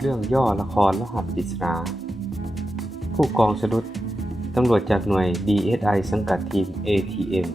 เรื่องย่อละครรหัสปริศนา ผู้กองสรุดตำรวจจากหน่วย DSI สังกัดทีม ATM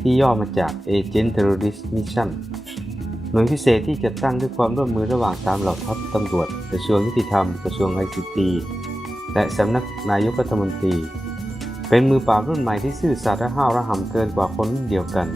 ที่ย่อมาจาก Agent Terrorist Mission หน่วยพิเศษที่จัดตั้งด้วยความร่วมมือระหว่างตามเหล่าทัพตำรวจ กระทรวงยุติธรรม กระทรวง ICT และสำนักนายกรัฐมนตรี เป็นมือปราบรุ่นใหม่ที่ซื่อสัตย์และห้าวระห่ำเกินกว่าคนรุ่นเดียวกัน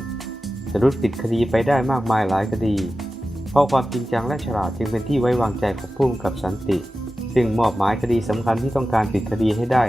สรุดปิดคดีไปได้มากมายหลายคดี เพราะความจริงจังและฉลาดจึงเป็นที่ไว้วางใจของผู้กำกับสันติ ซึ่งมอบหมายคดีสำคัญที่ต้องการปิดคดีให้ได้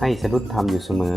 ให้สรุดทำอยู่เสมอ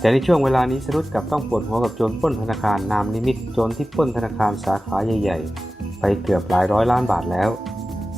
แต่ในช่วงเวลานี้สรุดกับต้องปวดหัวกับโจรปล้นธนาคารนามนิมิตโจรที่ปล้นธนาคารสาขาใหญ่ ๆ ไปเกือบหลายร้อยล้านบาทแล้ว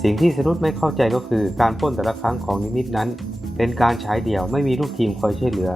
สิ่งที่สรุดไม่เข้าใจก็คือการปล้นแต่ละครั้งของนิมิตนั้น เป็นการใช้เดี่ยวไม่มีลูกทีมคอยช่วยเหลือ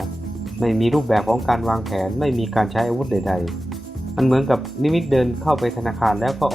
ไม่มีรูปแบบของการวางแผนไม่มีการใช้อาวุธใด ๆ มันเหมือนกับนิมิตเดินเข้าไปธนาคารแล้วก็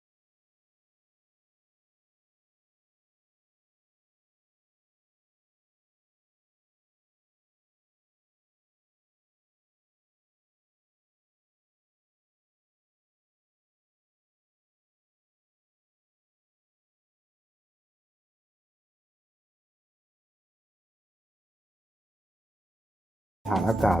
ฐานอากาศ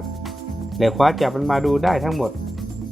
และคว้าจับมันมาดูได้ทั้งหมด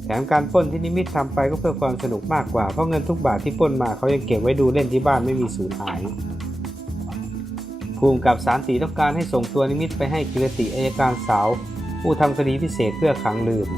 แถมการป้นที่นิมิตทำไปก็เพื่อความสนุกมากกว่า เพราะเงินทุกบาทที่ป้นมาเขายังเก็บไว้ดูเล่นที่บ้านไม่มีสูญหาย ภูมิกับสารตีต้องการให้ส่งตัวนิมิตไปให้กิรติอายการสาว ผู้ทำคดีพิเศษเพื่อขังลืม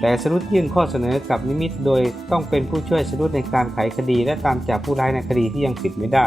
แต่สรุดยื่นข้อเสนอกับนิมิตโดยต้องเป็นผู้ช่วยสรุดในการไขคดีและตามจับผู้ร้ายในคดีที่ยังปิดไม่ได้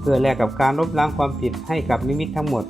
เพื่อแลกกับการลบล้างความผิดให้กับนิมิตทั้งหมด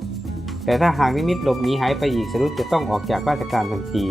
แต่ถ้าหากนิมิตหลบหนีหายไปอีกสรุปจะต้องออกจากราชการทันที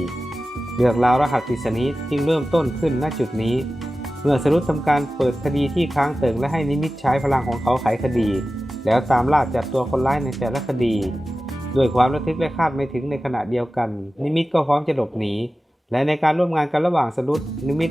เรื่องราวรหัสปริศนีจึงเริ่มต้นขึ้นณจุดนี้ เมื่อสรุปทำการเปิดคดีที่ค้างเติ่งและให้นิมิตใช้พลังของเขาไขคดี แล้วตามล่าจับตัวคนร้ายในแต่ละคดี ด้วยความระทึกและคาดไม่ถึงในขณะเดียวกัน นิมิตก็พร้อมจะหลบหนี และในการร่วมงานกันระหว่างสรุปนิมิต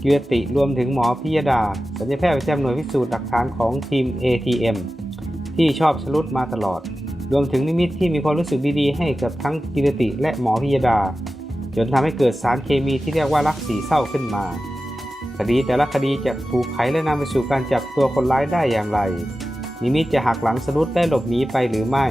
เกียรติรวมถึงหมอพิยดาสัญญาแพทย์ประจำหน่วยพิสูจน์หลักฐานของทีม ATM ที่ชอบสรุปมาตลอด รวมถึงนิมิตที่มีความรู้สึกดีๆให้กับทั้งกิรติและหมอพิยดา จนทำให้เกิดสารเคมีที่เรียกว่ารักสีเศร้าขึ้นมา คดีแต่ละคดีจะถูกไขและนำไปสู่การจับตัวคนร้ายได้อย่างไร นิมิตจะหักหลังสรุปได้หลบหนีไปหรือไม่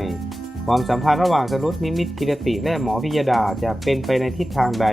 ความสัมพันธ์ระหว่างสรุปนิมิตกิรติและหมอพิยดาจะเป็นไปในทิศทางใด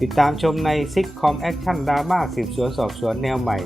ติดตามชมในซิกคอมแอคชั่นดราม่าสืบสวนสอบสวนแนวใหม่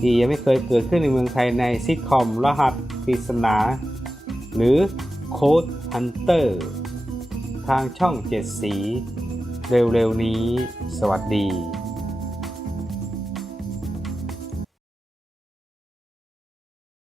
ที่ยังไม่เคยเกิดขึ้นในเมืองไทยในซิกคอมรหัสปริศนา หรือโค้ดฮันเตอร์ทางช่องเจ็ดสี เร็วๆนี้ สวัสดี